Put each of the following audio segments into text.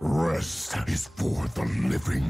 Rest is for the living.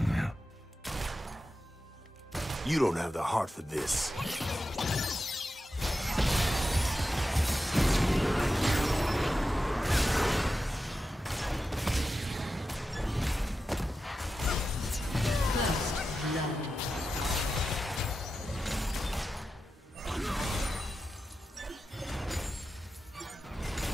You don't have the heart for this.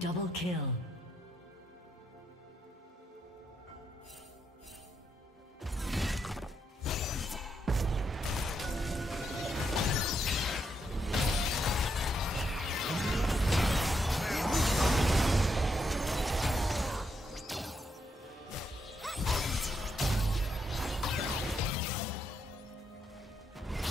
Double kill.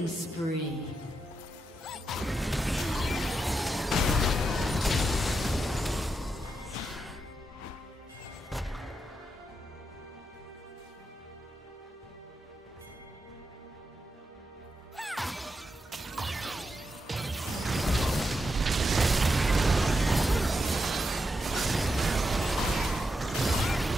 Killing spree.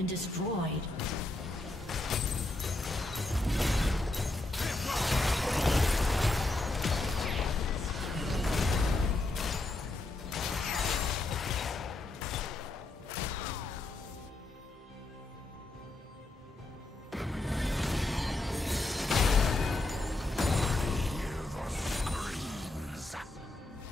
Been destroyed.